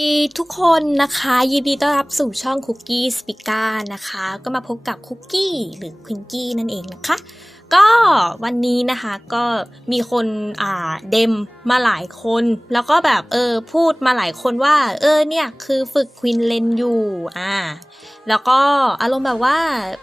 ดีทุกคนนะคะยินดีต้อนรับสู่ช่องคุกกี้สปิก้านะคะ ก็มาพบกับคุกกี้หรือควิงกี้นั่นเองนะคะ ก็วันนี้นะคะก็มีคนอ่าเดมมาหลายคน แล้วก็แบบเออพูดมาหลายคนว่า เออเนี่ยคือฝึกควินเลนอยู่อ่าแล้วก็อารมณ์แบบว่า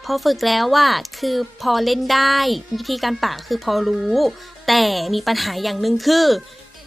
พอฝึกแล้วว่าคือพอเล่นได้วิธีการปากคือพอรู้ แต่มีปัญหาอย่างหนึ่งคือ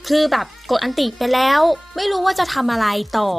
คือแบบกดอันติไปแล้ว ไม่รู้ว่าจะทำอะไรต่อ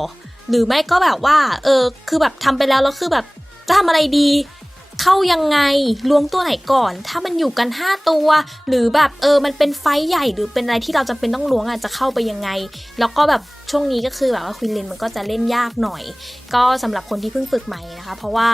หรือไม่ก็แบบว่า เออ คือแบบทำไปแล้วแล้วคือแบบจะทำอะไรดี เข้ายังไงล้วงตัวไหนก่อน ถ้ามันอยู่กัน 5 ตัว หรือแบบเออมันเป็นไฟใหญ่หรือเป็นอะไรที่เราจะเป็นต้องล้วงอะจะเข้าไปยังไง แล้วก็แบบช่วงนี้ก็คือแบบว่าควินเลนมันก็จะเล่นยากหน่อย ก็สำหรับคนที่เพิ่งฝึกใหม่นะคะ เพราะว่า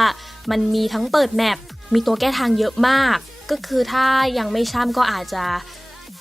มันมีทั้งเปิดแมปมีตัวแก้ทางเยอะมาก ก็คือถ้ายังไม่ช่ำก็อาจจะ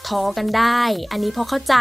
ท้อกันได้ อันนี้พอเข้าใจ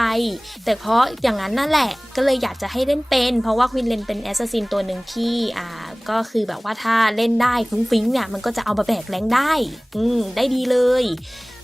แต่เพราะอย่างนั้นนั่นแหละ ก็เลยอยากจะให้เล่นเป็น เพราะว่าควินเลนเป็นแอสซัสซินตัวหนึ่งที่อ่าก็คือแบบว่าถ้าเล่นได้ฟุ้งฟิ้งเนี่ยมันก็จะเอามาแบกแรงได้ อืมได้ดีเลย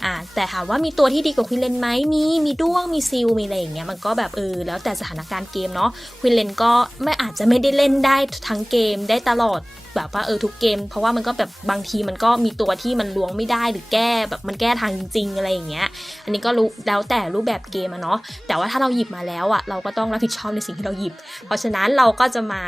อ่าแต่ถามว่ามีตัวที่ดีกว่าควินเลนไหมมีมีด้วงมีซิลมีอะไรอย่างเงี้ยมันก็แบบเออแล้วแต่สถานการณ์เกมเนาะควินเลนก็ไม่อาจจะไม่ได้เล่นได้ทั้งเกมได้ตลอด แบบว่าเออทุกเกม เพราะว่ามันก็แบบบางทีมันก็มีตัวที่มันล้วงไม่ได้หรือแก้แบบมันแก้ทางจริงๆอะไรอย่างเงี้ย อันนี้ก็รู้แล้วแต่รูปแบบเกมอะเนาะแต่ว่าถ้าเราหยิบมาแล้วอะเราก็ต้องรับผิดชอบในสิ่งที่เราหยิบ เพราะฉะนั้นเราก็จะมา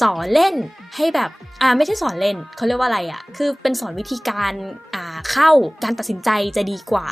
สอนเล่นให้แบบอ่าไม่ใช่สอนเล่นเขาเรียกว่าอะไรอะคือเป็นสอนวิธีการอ่าเข้าการตัดสินใจจะดีกว่า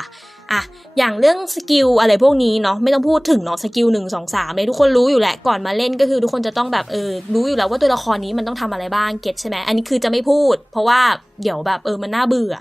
อะอย่างเรื่องสกิลอะไรพวกนี้เนาะไม่ต้องพูดถึงเนาะสกิลหนึ่งสองสามเลยทุกคนรู้อยู่แหละก่อนมาเล่นก็คือทุกคนจะต้องแบบเออรู้อยู่แล้วว่าตัวละครนี้มันต้องทำอะไรบ้างเก็ตใช่ไหมอันนี้คือจะไม่พูด เพราะว่าเดี๋ยวแบบเออมันน่าเบื่อ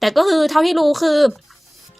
แต่ก็คือเท่าที่รู้คือ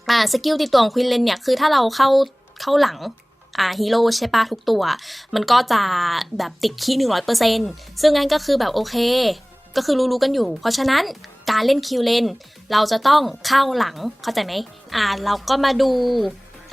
อ่าสกิลติดตัวของควินเลนเนี่ยคือถ้าเราเข้าเข้าหลังอ่าฮีโร่ใช่ปะทุกตัว มันก็จะแบบติดคีย์หนึ่งร้อยเปอร์เซ็นต์ซึ่งงั้นก็คือแบบโอเค ก็คือรู้ๆกันอยู่ เพราะฉะนั้นการเล่นคิวเลนเราจะต้องเข้าหลังเข้าใจไหมอ่าเราก็มาดู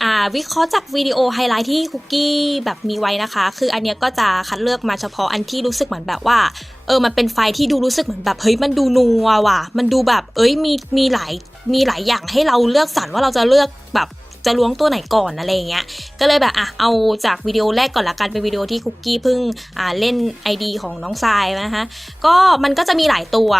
อ่าวิเคราะห์จากวิดีโอไฮไลท์ที่คุกกี้แบบมีไว้นะคะ คืออันเนี้ยก็จะคัดเลือกมาเฉพาะอันที่รู้สึกเหมือนแบบว่าเออมันเป็นไฟล์ที่ดูรู้สึกเหมือนแบบเฮ้ยมันดูนัวว่ะ มันดูแบบเอ้ยมีมีหลายมีหลายอย่างให้เราเลือกสรรว่าเราจะเลือกแบบ จะล้วงตัวไหนก่อนอะไรเงี้ยก็เลยแบบอะเอาจากวิดีโอแรกก่อนละกันเป็นวิดีโอที่คุกกี้เพิ่งอ่าเล่น ID ของน้องทรายนะคะก็มันก็จะมีหลายตัว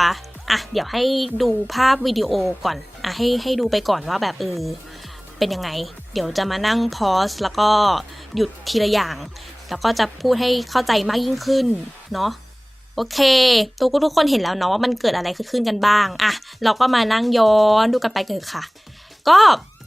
อะเดี๋ยวให้ดูภาพวิดีโอก่อนอะให้ให้ดูไปก่อนว่าแบบเออเป็นยังไง เดี๋ยวจะมานั่งพอสแล้วก็หยุดทีละอย่าง แล้วก็จะพูดให้เข้าใจมากยิ่งขึ้นเนาะโอเคทุกทุกคนเห็นแล้วเนาะว่ามันเกิดอะไรขึ้นกันบ้าง อะ เราก็มานั่งย้อนดูกันไปกันเถอะค่ะ ก็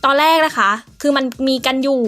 ตอนแรกนะคะ คือมันมีกันอยู่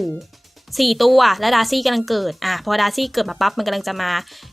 4ตัวและดาร์ซี่กำลังเกิด อะพอดาร์ซี่เกิดมาปั๊บมันกำลังจะมา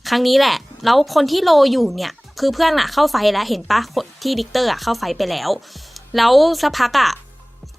ครั้งนี้แหละ แล้วคนที่โลอยู่เนี่ย คือเพื่อนอะเข้าไฟแล้วเห็นปะที่ดิกเตอร์อะเข้าไฟไปแล้ว แล้วสักพักอะ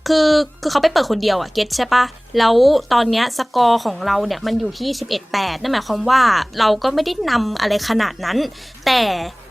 คือคือเขาไปเปิดคนเดียวอะเก็ตใช่ปะแล้วตอนเนี้ยสกอร์ของเราเนี่ยมันอยู่ที่ 11-8 นั่นหมายความว่าเราก็ไม่ได้นำอะไรขนาดนั้น แต่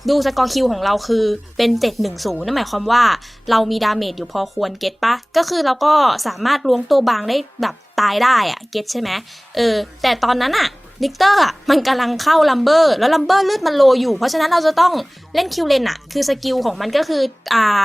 ดูสกอร์คิวของเราคือเป็น 710 นั่นหมายความว่าเรามีดาเมจอยู่พอควรเก็ตปะก็คือเราก็สามารถล้วงตัวบางได้แบบตายได้อะเก็ตใช่ไหมเออแต่ตอนนั้นอะ ลิกเตอร์อะมันกำลังเข้าลัมเบอร์แล้วลัมเบอร์เลือดมันโลอยู่ เพราะฉะนั้นเราจะต้องเล่นคิวเลนอะคือสกิลของมันก็คืออ่า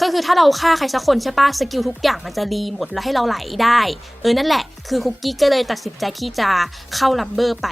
ก็คือถ้าเราฆ่าใครสักคนใช่ปะสกิลทุกอย่างมันจะรีหมดแล้วให้เราไหลได้ เออนั่นแหละ คือคุกกี้ก็เลยตัดสินใจที่จะเข้าลัมเบอร์ไป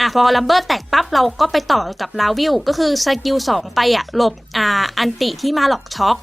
อะพอลัมเบอร์แตกปั๊บเราก็ไปต่อกับลาวิลก็คือสกิล2ไปอะหลบอ่าอันติที่มาหลอกช็อก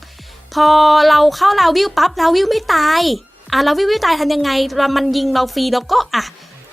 พอเราเข้าลาวิลปั๊บลาวิลไม่ตายอะลาวิลไม่ตายทำยังไงมันยิงเราฟรีแล้วก็อะ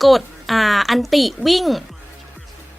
กด อ่าอันติวิ่ง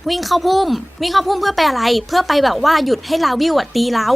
วิ่งเข้าพุ่ม วิ่งเข้าพุ่มเพื่อไปอะไร เพื่อไปแบบว่าหยุดให้ลาวิวอะตีเรา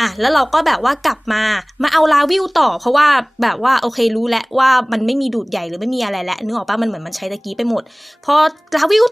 อะแล้วเราก็แบบว่ากลับมามาเอาลาวิวต่อ เพราะว่าแบบว่าโอเครู้แล้วว่ามันไม่มีดูดใหญ่หรือไม่มีอะไรแล้วนึกออกปะมันเหมือนมันใช้ตะกี้ไปหมด พอลาวิว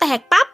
แตกปั๊บ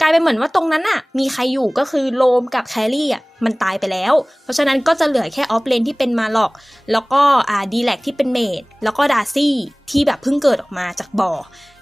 กลายเป็นเหมือนว่าตรงนั้นอะมีใครอยู่ก็คือโลมกับแคลรี่อะมันตายไปแล้ว เพราะฉะนั้นก็จะเหลือแค่ออฟเลนที่เป็นมาล็อก แล้วก็อ่าดีแลกที่เป็นเมดแล้วก็ดารซี่ที่แบบเพิ่งเกิดออกมาจากบ่อ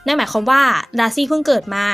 นั่นหมายความว่าดารซี่เพิ่งเกิดมา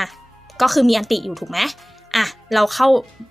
ก็คือมีอันติอยู่ถูกไหมอะเราเข้า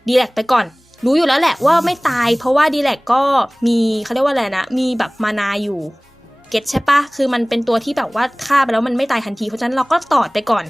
ดีแลกไปก่อน รู้อยู่แล้วแหละว่าไม่ตาย เพราะว่าดีแลกก็มีเขาเรียกว่าอะไรนะมีแบบมานาอยู่เก็ตใช่ปะคือมันเป็นตัวที่แบบว่าฆ่าไปแล้วมันไม่ตายทันทีเพราะฉะนั้นเราก็ตอดไปก่อน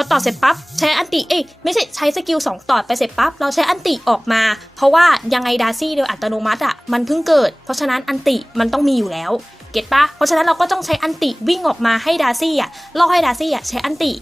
อต่อเสร็จปั๊บใช้อันติเอ้ยไม่ใช่ใช้สกิล2ตอดไปเสร็จปั๊บเราใช้อันติออกมา เพราะว่ายังไงดาร์ซี่โดยอัตโนมัติอะมันเพิ่งเกิด เพราะฉะนั้นอันติมันต้องมีอยู่แล้วเก็ตปะเพราะฉะนั้นเราก็ต้องใช้อันติวิ่งออกมาให้ดาร์ซี่อะล่อให้ดาร์ซี่อะใช้อันติ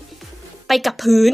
ไปกับพื้น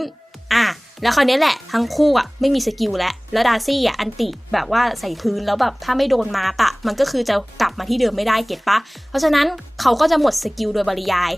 อะแล้วคราวนี้แหละทั้งคู่อะไม่มีสกิลแล้วแล้วดาร์ซี่อะอันติแบบว่าใส่พื้นแล้วแบบถ้าไม่โดนมาร์กอะมันก็คือจะกลับมาที่เดิมไม่ได้เก็ตปะเพราะฉะนั้นเขาก็จะหมดสกิลโดยปริยาย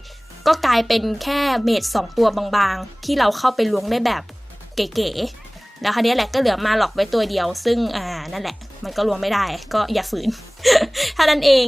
ก็กลายเป็นแค่เมดสองตัวบางๆ ที่เราเข้าไปล้วงได้แบบเก๋ๆแล้วคราวนี้แหละก็เหลือมาหลอกไว้ตัวเดียว ซึ่งอ่านั่นแหละ มันก็ล้วงไม่ได้ ก็อย่าฝืนเท่านั้นเอง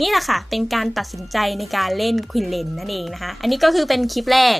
นี่แหละค่ะ เป็นการตัดสินใจในการเล่นควินเลนนั่นเองนะคะ อันนี้ก็คือเป็นคลิปแรก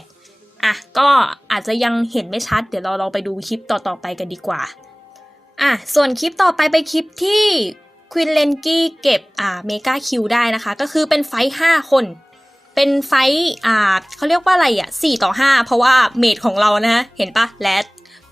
อะ ก็อาจจะยังเห็นไม่ชัด เดี๋ยวเราเราไปดูคลิปต่อๆไปกันดีกว่า อะ ส่วนคลิปต่อไปเป็นคลิปที่ควินเลนกี้เก็บอ่าเมกาคิวได้นะคะ ก็คือเป็นไฟห้าคน เป็นไฟท์อ่าเขาเรียกว่าอะไรอะสี่ต่อห้าเพราะว่าเมดของเรานะเห็นปะแรด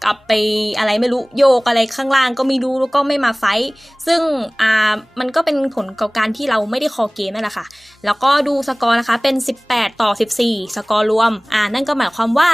กลับไปอะไรไม่รู้โยกอะไรข้างล่างก็ไม่รู้แล้วก็ไม่มาไฟท์ซึ่งอ่ามันก็เป็นผลกับการที่เราไม่ได้คอเกมนั่นแหละค่ะ แล้วก็ดูสกอร์นะคะเป็น 18 ต่อ 14 สกอร์รวมอ่านั่นก็หมายความว่า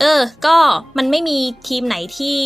เออ ก็มันไม่มีทีมไหนที่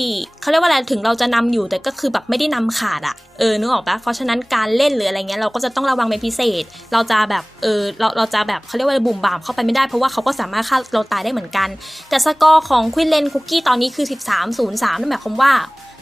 เขาเรียกว่าอะไรถึงเราจะนำอยู่แต่ก็คือแบบไม่ได้นำขาดอะเออนึกออกปะเพราะฉะนั้นการเล่นหรืออะไรเงี้ยเราก็จะต้องระวังเป็นพิเศษ เราจะแบบเออเราเราจะแบบเขาเรียกว่าบุ่มบ่ามเข้าไปไม่ได้เพราะว่าเขาก็สามารถฆ่าเราตายได้เหมือนกัน แต่สกอร์ของควินเลนคุกกี้ตอนนี้คือ 13 0 3นั่นหมายความว่า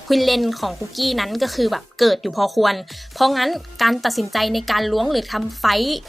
ควินเลนของคุกกี้นั้นก็คือแบบเกิดอยู่พอควร เพราะงั้นการตัดสินใจในการล้วงหรือทำไฟ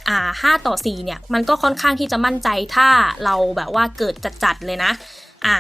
อ่าห้าต่อ4เนี่ยมันก็ค่อนข้างที่จะมั่นใจถ้าเราแบบว่าเกิดจัดๆเลยนะอะ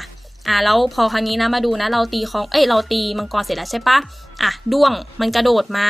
อะแล้วพอครั้งนี้นะมาดูนะเราตีของเอ้ยเราตีมังกรเสร็จแล้วใช่ปะอะด้วงมันกระโดดมา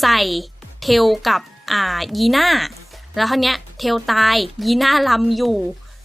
ใส่เทลกับอ่ายีน่าแล้วคราวเนี้ยเทลตายยีน่าลำอยู่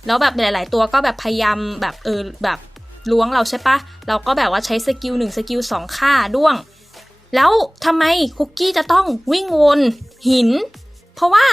แล้วแบบหลาย ๆ ตัวก็แบบพยายามแบบเออแบบ ล้วงเราใช่ปะเราก็แบบว่าใช้สกิลหนึ่งสกิลสองฆ่าด้วง แล้วทำไมคุกกี้จะต้องวิ่งวนหิน เพราะว่า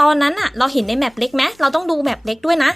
ตอนนั้นอะเราเห็นในแมปเล็กไหมเราต้องดูแมปเล็กด้วยนะ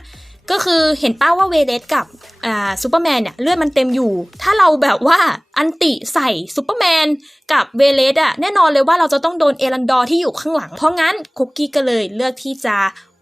ก็คือเห็นป้าว่าเวเลสกับอ่าซูเปอร์แมนเนี่ยเลือดมันเต็มอยู่ ถ้าเราแบบว่าอันติใส่ซูเปอร์แมนกับเวเลสอะแน่นอนเลยว่าเราจะต้องโดนเอรันดอร์ที่อยู่ข้างหลัง เพราะงั้นคุกกี้ก็เลยเลือกที่จะ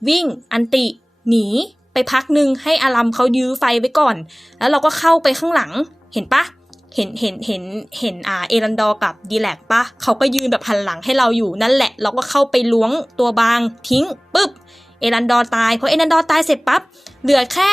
วิ่งอันติหนี ไปพักหนึ่งให้อารัมเขายื้อไฟไว้ก่อน แล้วเราก็เข้าไปข้างหลังเห็นปะเห็นเห็นเห็นเห็นอ่าเอรันดอร์กับดีแลกปะเขาก็ยืนแบบหันหลังให้เราอยู่นั่นแหละ เราก็เข้าไปล้วงตัวบางทิ้งปุ๊บเอรันดอร์ตายพอเอรันดอร์ตายเสร็จปั๊บเหลือแค่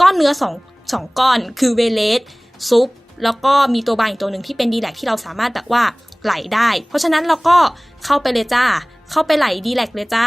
ก้อนเนื้อสองสองก้อนคือเวเลสซุปแล้วก็มีตัวบางอีกตัวหนึ่งที่เป็นดีแลกที่เราสามารถแบบว่าไหลได้ เพราะฉะนั้นเราก็เข้าไปเลยจ้า เข้าไปไหลดีแลกเลยจ้า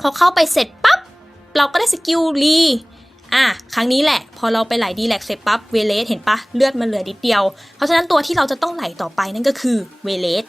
พอเข้าไปเสร็จปั๊บ เราก็ได้สกิลรีอะครั้งนี้แหละ พอเราไปไหลดีแลกเสร็จปั๊บเวเลสเห็นปะเลือดมันเหลือนิดเดียว เพราะฉะนั้นตัวที่เราจะต้องไหลต่อไปนั่นก็คือเวเลส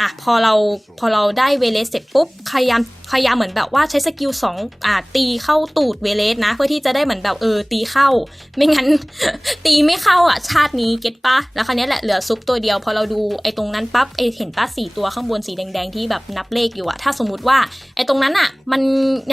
อะพอเราพอเราได้เวเลสเสร็จปุ๊บพยายามพยายามเหมือนแบบว่าใช้สกิลสองอ่าตีเข้าตูดเวเลสนะ เพื่อที่จะได้เหมือนแบบเออตีเข้า ไม่งั้น ตีไม่เข้าอะชาตินี้เก็ตปะแล้วคราวนี้แหละเหลือซุปตัวเดียว พอเราดูไอ้ตรงนั้นปั๊บไอ้เห็นปะสี่ตัวข้างบนสีแดงๆที่แบบนับเลขอยู่อะถ้าสมมติว่าไอ้ตรงนั้นอะ มัน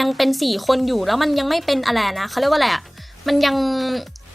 ยังเป็นสี่คนอยู่แล้วมันยังไม่เป็นอะไรนะเขาเรียกว่าอะไรอะมันยัง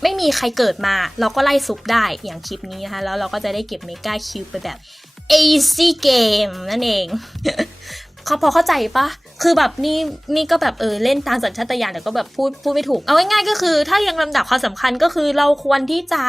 ไม่มีใครเกิดมา เราก็ไล่ซุปได้อย่างคลิปนี้นะคะ แล้วเราก็จะได้เก็บเมกาคิวไปแบบ easy game นั่นเองเขาพอเข้าใจปะคือแบบนี่นี่ก็แบบเออเล่นตามสัญชาตญาณแต่ก็แบบพูดพูดไม่ถูก เอาง่ายๆก็คือ ถ้ายังลำดับความสำคัญก็คือเราควรที่จะ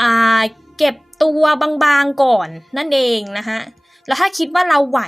อ่าเก็บตัวบางๆก่อนนั่นเองนะคะแล้วถ้าคิดว่าเราไหว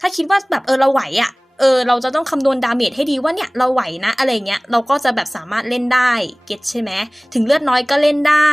ถ้าคิดว่าแบบเออเราไหวอะ เออเราจะต้องคำนวณดาเมจให้ดีว่าเนี่ยเราไหวนะอะไรเงี้ยเราก็จะแบบสามารถเล่นได้เก็ตใช่ไหมถึงเลือดน้อยก็เล่นได้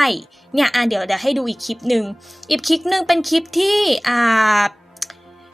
เนี่ยอะเดี๋ยวเดี๋ยวให้ดูอีกคลิปหนึ่งอีกคลิปหนึ่งเป็นคลิปที่อ่า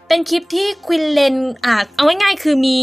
เป็นคลิปที่ควินเลนอ่าเอาง่ายๆคือมี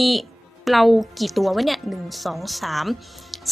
เรากี่ตัววะเนี่ยหนึ่งสองสาม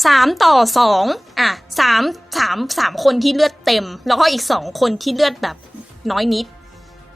สามต่อสองอะสามสามสามคนที่เลือดเต็ม แล้วก็อีกสองคนที่เลือดแบบน้อยนิด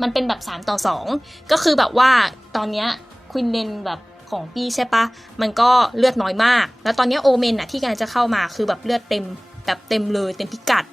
มันเป็นแบบ3ต่อ2ก็คือแบบว่าตอนเนี้ย ควินเลนแบบของปีใช่ปะมันก็เลือดน้อยมาก แล้วตอนเนี้ยโอเมนอะที่กำลังจะเข้ามาคือแบบเลือดเต็มแบบเต็มเลยเต็มพิกัด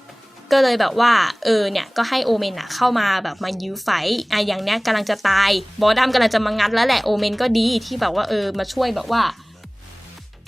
ก็เลยแบบว่าเออเนี่ยก็ให้โอเมนอะเข้ามาแบบมายื้อไฟท์อะอย่างเนี้ยกำลังจะตายบอดัมกำลังจะมางัดแล้วแหละโอเมนก็ดีที่แบบว่าเออมาช่วยแบบว่า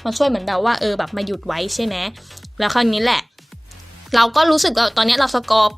มาช่วยเหมือนแบบว่าเออแบบมาหยุดไว้ใช่ไหมแล้วคราวนี้แหละ เราก็รู้สึกว่าตอนนี้เราสกอร์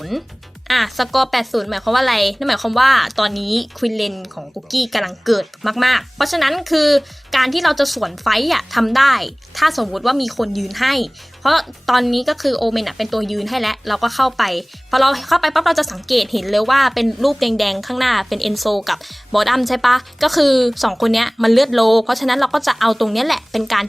80 อะสกอร์80 หมายความว่าอะไรนั่นหมายความว่าตอนนี้ควินเลนของกุกกี้กำลังเกิดมากๆ เพราะฉะนั้นคือการที่เราจะสวนไฟอะทำได้ ถ้าสมมุติว่ามีคนยืนให้ เพราะตอนนี้ก็คือโอเมนอะเป็นตัวยืนให้แล้วเราก็เข้าไปพอเราเข้าไปปั๊บเราจะสังเกตเห็นเลยว่าเป็นรูปแดงๆ ข้างหน้าเป็นเอนโซกับบอดัมใช่ปะก็คือ 2 คนเนี้ยมันเลือดโล เพราะฉะนั้นเราก็จะเอาตรงเนี้ยแหละเป็นการ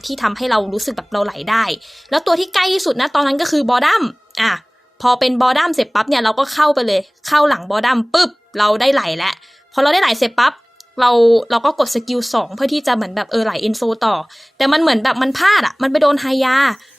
ที่ทำให้เรารู้สึกแบบเราไหลได้ แล้วตัวที่ใกล้ที่สุดนะตอนนั้นก็คือบอดัมอะ พอเป็นบอดัมเสร็จปั๊บเนี่ยเราก็เข้าไปเลย เข้าหลังบอดัมปุ๊บเราได้ไหลแล้วพอเราได้ไหลเสร็จปั๊บเราเราก็กดสกิลสองเพื่อที่จะเหมือนแบบเออไหลเอ็นโซต่อ แต่มันเหมือนแบบมันพลาดอะมันไปโดนไฮยา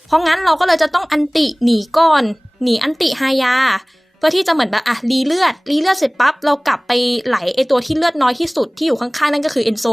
เพราะงั้นเราก็เลยจะต้องอันติหนีก่อนหนีอันติไฮยา เพื่อที่จะเหมือนแบบอะรีเลือดรีเลือดเสร็จปั๊บเรากลับไปไหลไอตัวที่เลือดน้อยที่สุดที่อยู่ข้างๆนั่นก็คือเอนโซ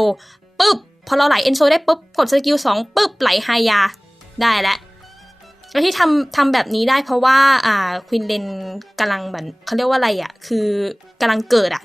ปุ๊บพอเราไหลเอนโซได้ปุ๊บกดสกิลสองปุ๊บไหลไฮยาได้แล้ว แล้วที่ทำทำแบบนี้ได้เพราะว่า อ่าควินเลนกำลังแบบเขาเรียกว่าอะไรอะ คือกำลังเกิดอะ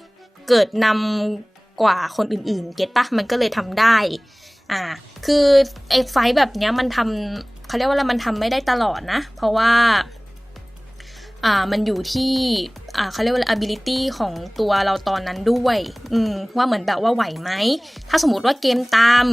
เกิดนำกว่าคนอื่นๆ เก็ตปะมันก็เลยทำได้ อ่า คือไอ้ไฟแบบเนี้ยมันทำเขาเรียกว่าอะไรมันทำไม่ได้ตลอดนะ เพราะว่า อ่า มันอยู่ที่อ่าเขาเรียกว่าอะไร ability ของตัวเราตอนนั้นด้วย อืม ว่าเหมือนแบบว่าไหวไหม ถ้าสมมติว่าเกมตาม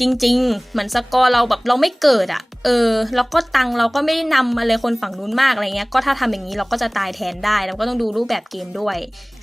จริง ๆ เหมือนสกอร์เราแบบเราไม่เกิดอะ่ะ เออ แล้วก็ตังเราก็ไม่ได้นำอะไรคนฝั่งนู้นมากอะไรเงี้ย ก็ถ้าทำอย่างนี้เราก็จะตายแทนได้ เราก็ต้องดูรูปแบบเกมด้วย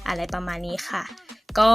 อะไรประมาณนี้ค่ะ ก็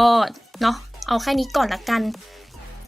เนาะเอาแค่นี้ก่อนละกัน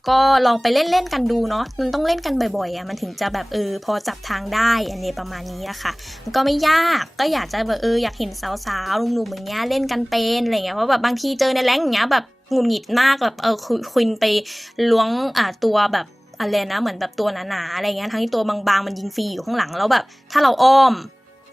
ก็ลองไปเล่นๆกันดูเนาะ มันต้องเล่นกันบ่อยๆอะ มันถึงจะแบบเออพอจับทางได้อันนี้ประมาณนี้อะค่ะ มันก็ไม่ยาก ก็อยากจะแบบเอออยากเห็นสาวๆหนุ่มๆอย่างเงี้ยเล่นกันเป็นอะไรเงี้ย เพราะแบบบางทีเจอในแรงอย่างเงี้ยแบบ งุดหงิดมากแบบเออคุยคุยไปล้วงอ่าตัวแบบอะไรนะเหมือนแบบตัวหนาๆอะไรเงี้ยทั้งที่ตัวบางๆมันยิงฟรีอยู่ข้างหลังแล้วแบบ ถ้าเราอ้อม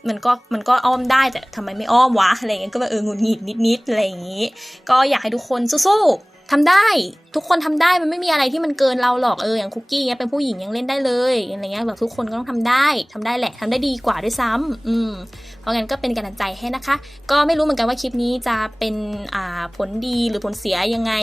มันก็มันก็อ้อมได้แต่ทำไมไม่อ้อมวะอะไรเงี้ยก็แบบเออหงุดหงิดนิดๆอะไรอย่างงี้ ก็อยากให้ทุกคนสู้ๆทำได้ ทุกคนทำได้มันไม่มีอะไรที่มันเกินเราหรอกเอออย่างคุกกี้เนี้ยเป็นผู้หญิงยังเล่นได้เลยอะไรเงี้ยแบบทุกคนก็ต้องทำได้ทำได้แหละทำได้ดีกว่าด้วยซ้ำอืม เพราะงั้นก็เป็นกำลังใจให้นะคะ ก็ไม่รู้เหมือนกันว่าคลิปนี้จะเป็นผลดีหรือผลเสียยังไง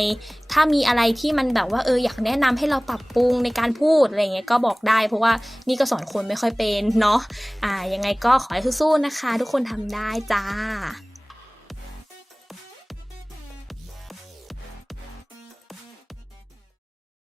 ถ้ามีอะไรที่มันแบบว่าเอออยากแนะนำให้เราปรับปรุงในการพูดอะไรเงี้ยก็บอกได้ เพราะว่านี่ก็สอนคนไม่ค่อยเป็นเนาะอ่ายังไงก็ขอให้สู้ๆนะคะ ทุกคนทำได้จ้า